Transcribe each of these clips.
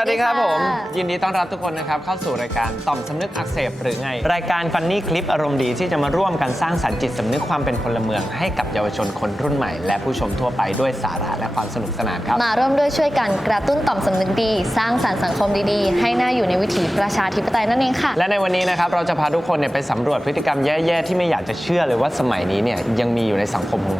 วัสดีครับผมค่ะยินดีต้อนรับทุกคนนะครับเข้าสู่รายการต่อมสำนึกอักเสบหรือไง รายการฟันนี่คลิปอารมณ์ดีที่จะมาร่วมกันสร้างสรรค์จิตสำนึกความเป็นพลเมือง ให้กับเยาวชนคนรุ่นใหม่ และผู้ชมทั่วไปด้วยสาระและความสนุกสนานครับ มาร่วมด้วยช่วยกันกระตุ้นต่อมสำนึกดี สร้างสรรค์สังคมดีๆ ให้น่าอยู่ในวิถีประชาธิปไตยนั่นเองค่ะ และในวันนี้นะครับเราจะพาทุกคนเนี่ยไปสำรวจพฤติกรรมแย่ๆที่ไม่อยากจะเชื่อเลยว่าสมัยนี้เนี่ยยังมีอยู่ในสังคมของ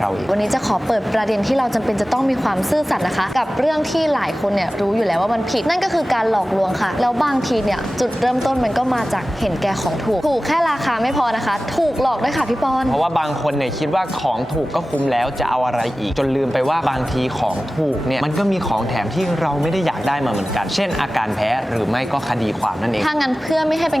เราอีก วันนี้จะขอเปิดประเด็นที่เราจำเป็นจะต้องมีความซื่อสัตย์นะคะ กับเรื่องที่หลายคนเนี่ยรู้อยู่แล้วว่ามันผิดนั่นก็คือการหลอกลวงค่ะ แล้วบางทีเนี่ยจุดเริ่มต้นมันก็มาจากเห็นแก่ของถูก ถูกแค่ราคาไม่พอนะคะ ถูกหลอกด้วยค่ะพี่ปอนเพราะว่าบางคนเนี่ยคิดว่าของถูกก็คุ้มแล้วจะเอาอะไรอีก จนลืมไปว่าบางทีของถูกเนี่ยมันก็มีของแถมที่เราไม่ได้อยากได้มาเหมือนกัน เช่น อาการแพ้หรือไม่ก็คดีความนั่นเองถ้างั้นเพื่อไม่ให้เป็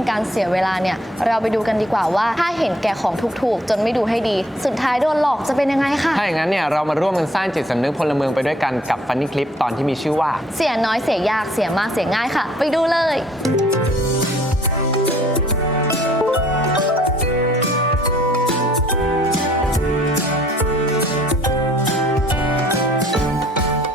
นการเสียเวลาเนี่ยเราไปดูกันดีกว่าว่าถ้าเห็นแก่ของถูกๆ จนไม่ดูให้ดี สุดท้ายโดนหลอกจะเป็นยังไงค่ะถ้าอย่างนั้นเนี่ยเรามาร่วมกันสร้างจิตสำนึกพลเมืองไปด้วยกันกับฟันนี่คลิปตอนที่มีชื่อว่า เสียน้อยเสียยากเสียมากเสียง่ายค่ะ ไปดูเลย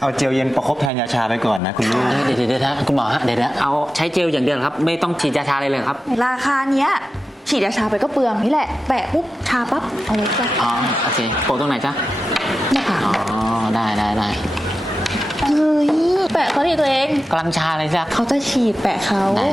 เอาเจลเย็นประคบแทนยาชาไปก่อนนะคุณลูก เดี๋ยวเดี๋ยวเดี๋ยวนะคุณหมอฮะเดี๋ยวนะเอาใช้เจลอย่างเดียวเหรอครับ ไม่ต้องฉีดยาชาอะไรเลยเหรอครับ ราคาเนี้ยฉีดยาชาไปก็เปลืองนี่แหละ แปะปุ๊บชาปั๊บเอาไว้จ้ะอ๋อโอเคโปะตรงไหนจ๊ะหน้าผากอ๋อได้ได้ได้เฮ้ยแปะเขาดิตัวเองกำลังชาเลยจ้ะเขาจะฉีดแปะเขาได้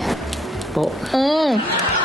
โปะอืม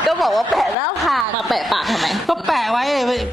ก็บอกว่าแปะหน้าผากมาแปะปากทำไมก็แปะไว้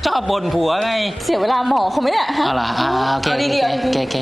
ชอบบ่นผัวไง เสียเวลาหมอเขาไหมเนี่ยฮะเอาล่ะอ่าโอเคเอาโอดีเคๆเอาโอดีเคโอเค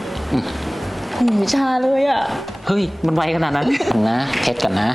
ๆหูชาเลยอะเฮ้ยมันไวขนาดนั้นนะเทสกันนะ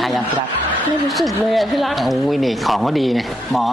ทายังครับไม่รู้สึกเลยอะที่รักโอ้ยนี่ของก็ดีเนี่ยหมอ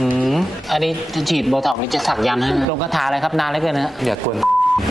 อืมอันนี้จะฉีดโบท็อกซ์หรือจะสักยันต์ฮะลงกระทาอะไรครับนานเหลือเกินนะฮะอย่ากวน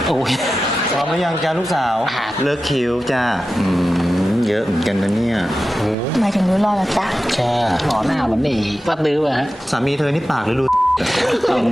โอ้ย พร้อมหรือยังจ้าลูกสาวอ่าเลิกคิ้วจ้าอืมเยอะเหมือนกันนะเนี่ยหมายถึงรู้รอแล้วจ้ะใช่หมอหน้าเหมือนนี่ปัดดื้อไปฮะสามีเธอนี่ปากหรือรู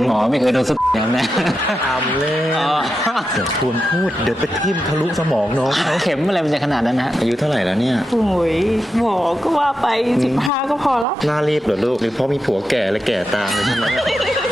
หมอไม่เคยโดนสุดอย่างนั้นนะ ทำเล่นอ๋อ เดี๋ยวควรพูดเดี๋ยวไปทิ่มทะลุสมองน้องเขาเข็มอะไรมันจะขนาดนั้นนะฮะ อายุเท่าไหร่แล้วเนี่ยโอ้ยหมอก็ว่าไปสิบห้าก็พอแล้วน่ารีบเหรอลูกหรือเพราะมีผัวแก่และแก่ตามเลยใช่ไหม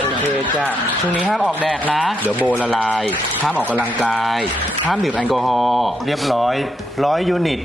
โอ เคจ้าช่วงนี้ห้ามออกแดดนะ เดี๋ยวโบละลายห้ามออกกำลังกาย ห้ามดื่มแอลกอฮอล์เรียบร้อยร้อยยูนิต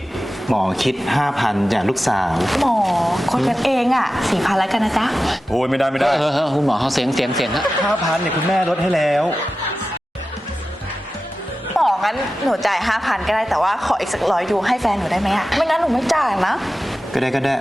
หมอคิด 5,000จ้ะลูกสาว หมอคนกันเองอะสี่พันแล้วกันนะจ๊ะโอ้ยไม่ได้ไม่ได้เออเออคุณหมอเขาเสียงเสียงเสียงฮะ5,000เนี่ยคุณแม่ลดให้แล้ว หมองั้นหนูจ่ายห้าพันก็ได้แต่ว่าขออีกสักร้อยยูให้แฟนหนูได้ไหมอะไม่งั้นหนูไม่จ่ายนะก็ได้ก็ได้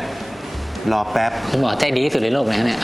รอแป๊บคุณหมอใจดีที่สุดในโลกเลยฮะเนี่ย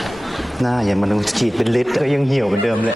หน้าอย่ามันฉีดเป็นลิตรก็ยังเหี่ยวเหมือนเดิมเลย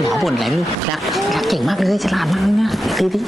หมอบ่นอะไรไม่รู้รักรักเก่งมากเลยฉลาดมากเลยนะคือที่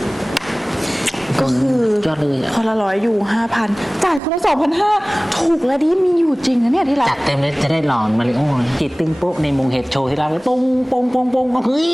ก็คือยอดเลยอะคนละร้อยยูห้าพันจ่ายคนละสองพันห้าถูกแล้วดิมีอยู่จริงนะเนี่ยที่รัจักดเต็มเลยจะได้หลอนมาริโอ้จิตตึงโป๊ะในมงเฮดโชว์ที่เราเลยปงปงปงปงเฮ้ย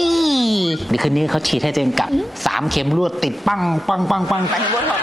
เดี๋ยวคืนนี้เขาฉีดให้เต็มกับสามเข็มรวดติดปังปังปังปังไปที่บนหอ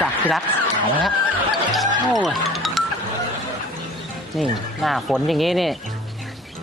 จับที่รักเอาละโอ้ย นี่หน้าฝนอย่างงี้นี่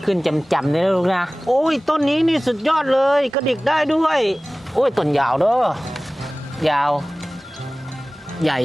ขึ้นจำจำๆเลยนะลูกนะโอ้ยต้นนี้นี่สุดยอดเลยกระดิกได้ด้วย โอ้ยต้นยาวเด้อยาว ใหญ่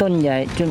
ต้นใหญ่จน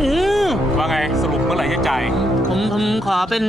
อืมว่าไงสรุปเมื่อไหร่จะจ่ายผมผมขอเป็น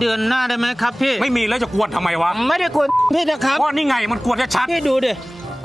เดือนหน้าได้ไหมครับพี่ไม่มีแล้วจะกวนทำไมวะไม่ได้กวนพี่นะครับว่านี่ไงมันกวนชัดพี่ดูดิ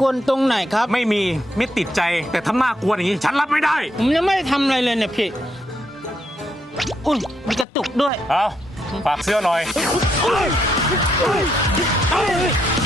กวนตรงไหนครับๆไม่มีไม่ติดใจแต่ทำหน้ากวนอย่างนี้ฉันรับไม่ได้ ผมยังไม่ได้ทำอะไรเลยเนี่ยพี่ อุ้ยมีกระตุกด้วยเอาฝากเสื้อหน่อย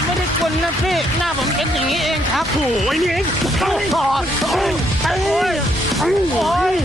ไม่ได้กวนนะพี่หน้าผมเป็นอย่างนี้เองครับโอ้ยนี่เองโอ้ยโอ้ยโอ้ยโอ้ย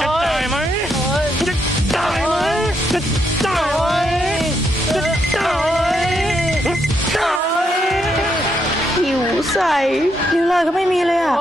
จะจ่ายไหมจะจ่ายไหมจะจ่ายไหมจะจ่ายไหมจ่ายไหมผิวใสนิ้วรอยก็ไม่มีเลยอะ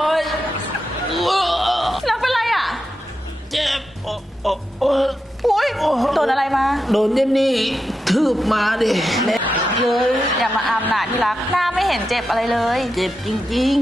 รักเป็นไรอะ เจ็บโอ้ โอ้โอ้อุ้ยโดนอะไรมา โดนเจนนี่ทืบมาดิเลยอย่ามาอามหนาที่รัก หน้าไม่เห็นเจ็บอะไรเลย เจ็บจริง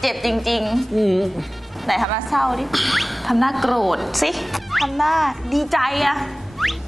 เจ็บจริง ๆ อืมๆ ไหนทำหน้าเศร้าดิทำหน้าโกรธสิทำหน้าดีใจอะ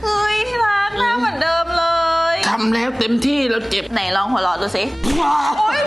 เฮ้ยที่รักหน้าเหมือนเดิมเลย ทำแล้วเต็มที่แล้วเจ็บ ไหนลองหัวเราะดูสิ โอ๊ย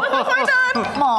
ไปไปไปเร็วไปเถอะค่อยๆเดินหมอ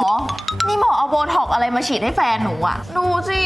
นี่หมอเอาโบท็อกซ์อะไรมาฉีดให้แฟนหนูอะดูสิ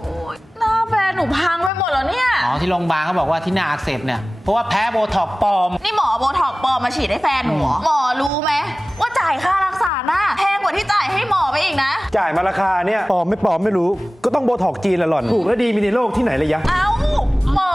โอ้ยหน้าแฟนหนูพังไปหมดแล้วเนี่ย อ๋อที่โรงพยาบาลเขาบอกว่าที่หน้าอักเสบเนี่ยเพราะว่าแพ้โบท็อกซ์ปลอม นี่หมอโบท็อกซ์ปลอมมาฉีดให้แฟนหนูเหรอหมอรู้ไหมว่าจ่ายค่ารักษาหน้าแพงกว่าที่จ่ายให้หมอไปอีกนะ จ่ายมาราคาเนี่ยปลอมไม่ปลอมไม่รู้ ก็ต้องโบท็อกจีนแหละหล่อน ถูกและดีมีในโลกที่ไหนเลยยะ เอ้าหมอ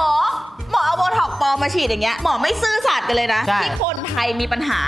หมอเอาโบท็อกซ์ปลอมมาฉีดอย่างเงี้ยหมอไม่ซื่อสัตย์กันเลยนะ ใช่ ที่คนไทยมีปัญหา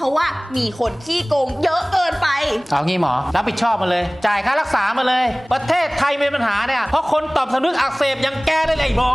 เพราะว่ามีคนขี้โกงเยอะเกินไป เอางี้หมอ รับผิดชอบมาเลย จ่ายค่ารักษามาเลย ประเทศไทยมีปัญหาเนี่ย เพราะคนตอบสำนึกอักเสบยังแก้ได้เลยไอ้หมอ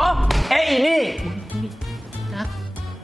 เอ้ยอีนี่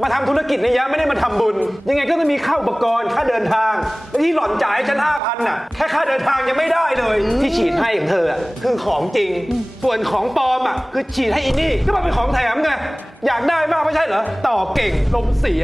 มาทำธุรกิจนี่ยะไม่ได้มาทำบุญ ยังไงก็ต้องมีค่าอุปกรณ์ค่าเดินทางและที่หล่อนจ่ายให้ฉันห้าพันน่ะแค่ค่าเดินทางยังไม่ได้เลย ที่ฉีดให้ของเธออะคือของจริง ส่วนของปลอมอะคือฉีดให้อีนี่ก็มันเป็นของแถมไงอยากได้มากไม่ใช่เหรอต่อเก่งลมเสีย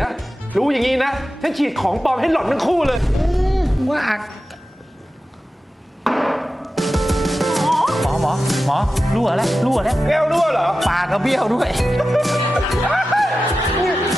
รู้อย่างนี้นะฉันฉีดของปลอมให้หล่อนทั้งคู่เลย ว่าอักหมอหมอหมอรั่วแล้วรั่วแล้วแก้วรั่วเหรอปากกระเบี้ยวด้วย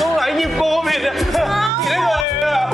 ตรงไหนหยิบโกผิดอะผิดได้เลยอะ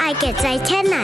อายแก่ใจแค่ไหน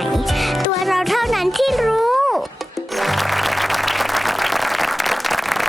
ตัวเราเท่านั้นที่รู้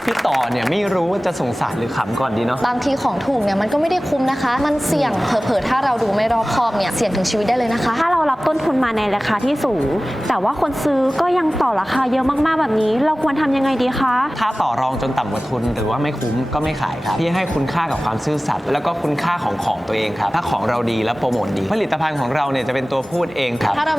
พี่ต่อเนี่ยไม่รู้ว่าจะสงสารหรือขำก่อนดีเนาะ บางทีของถูกเนี่ยมันก็ไม่ได้คุ้มนะคะ มันเสี่ยงเผลอๆถ้าเราดูไม่รอบคอบเนี่ยเสี่ยงถึงชีวิตได้เลยนะคะ ถ้าเรารับต้นทุนมาในราคาที่สูง แต่ว่าคนซื้อก็ยังต่อราคาเยอะมากๆแบบนี้ เราควรทำยังไงดีคะ ถ้าต่อรองจนต่ำกว่าทุนหรือว่าไม่คุ้มก็ไม่ขายครับ พี่ให้คุณค่ากับความซื่อสัตย์แล้วก็คุณค่าของของตัวเองครับ ถ้าของเราดีและโปรโมทดี ผลิตภัณฑ์ของเราเนี่ยจะเป็นตัวพูดเองครับ ถ้าเรา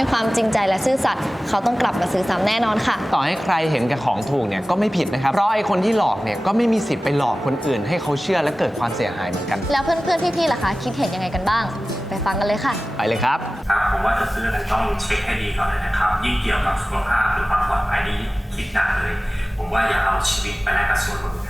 มีความจริงใจและซื่อสัตย์เขาต้องกลับมาซื้อซ้ำแน่นอนค่ะ ต่อให้ใครเห็นแก่ของถูกเนี่ยก็ไม่ผิดนะครับ เพราะไอ้คนที่หลอกเนี่ยก็ไม่มีสิทธิ์ไปหลอกคนอื่น ให้เขาเชื่อและเกิดความเสียหายเหมือนกัน แล้วเพื่อนๆพี่ๆล่ะคะ คิดเห็นยังไงกันบ้าง ไปฟังกันเลยค่ะ ไปเลยครับ ครับผมว่าจะซื้ออะไรต้องเช็คให้ดีก่อนเลยนะครับ ยิ่งเกี่ยวกับสุขภาพหรือความปลอดภัยนี่คิดหนักเลย ผมว่าอย่าเอาชีวิตไปแลกกับส่วนลดครับ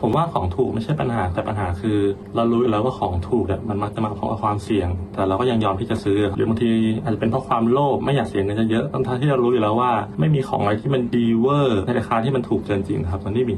ผมว่าของถูกไม่ใช่ปัญหาแต่ปัญหาคือ เรารู้อยู่แล้วว่าของถูกเนี่ยมันมักจะมาพร้อมกับความเสี่ยง แต่เราก็ยังยอมที่จะซื้อ หรือบางทีอาจจะเป็นเพราะความโลภไม่อยากเสียเงินเยอะทั้งที่เรารู้อยู่แล้วว่า ไม่มีของอะไรที่มันดีเวอร์ในราคาที่มันถูกเกินจริงครับมันไม่มี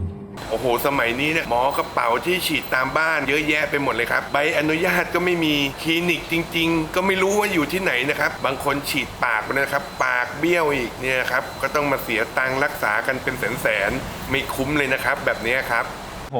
โอ้โห สมัยนี้เนี่ยหมอกระเป๋าที่ฉีดตามบ้านเยอะแยะไปหมดเลยครับ ใบอนุญาตก็ไม่มีคลินิกจริง ๆ ก็ไม่รู้ว่าอยู่ที่ไหนนะครับ บางคนฉีดปากไปนะครับ ปากเบี้ยวอีกเนี่ยครับ ก็ต้องมาเสียตังค์รักษากันเป็นแสนๆไม่คุ้มเลยนะครับ แบบนี้ครับ โห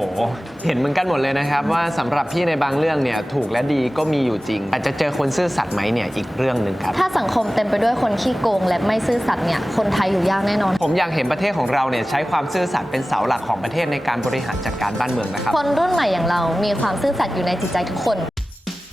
เห็นเหมือนกันหมดเลยนะครับ ว่าสำหรับพี่ในบางเรื่องเนี่ยถูกและดีก็มีอยู่จริง อาจจะเจอคนซื่อสัตย์ไหมเนี่ยอีกเรื่องหนึ่งครับ ถ้าสังคมเต็มไปด้วยคนขี้โกง และไม่ซื่อสัตย์เนี่ยคนไทยอยู่ยากแน่นอน ผมอยากเห็นประเทศของเราเนี่ยใช้ความซื่อสัตย์เป็นเสาหลักของประเทศในการบริหารจัดการบ้านเมืองนะครับ คนรุ่นใหม่อย่างเรามีความซื่อสัตย์อยู่ในจิตใจทุกคน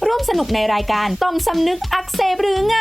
ร่วมสนุกในรายการต่อมสำนึกอักเสบหรือไง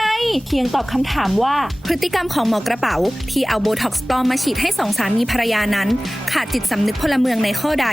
เพียงตอบคำถามว่า พฤติกรรมของหมอกระเป๋า ที่เอาโบท็อกซ์ปลอมมาฉีดให้สองสามีภรรยานั้น ขาดจิตสำนึกพลเมืองในข้อใด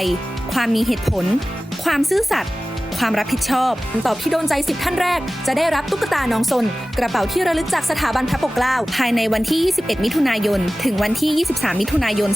ความมีเหตุผล ความซื่อสัตย์ ความรับผิดชอบคำตอบที่โดนใจสิบท่านแรก จะได้รับตุ๊กตาน้องซน กระเป๋าที่ระลึกจากสถาบันพระปกเกล้า ภายในวันที่ 21 มิถุนายน ถึงวันที่ 23 มิถุนายน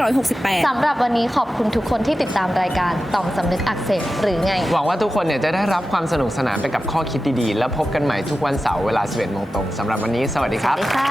2568 สำหรับวันนี้ขอบคุณทุกคนที่ติดตามรายการต่อมสำนึกอักเสบหรือไง หวังว่าทุกคนเนี่ยจะได้รับความสนุกสนานไปกับข้อคิดดีๆ แล้วพบกันใหม่ทุกวันเสาร์เวลา 11โมงตรงสำหรับวันนี้ สวัสดีคสรัวับสดีค่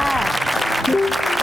ะ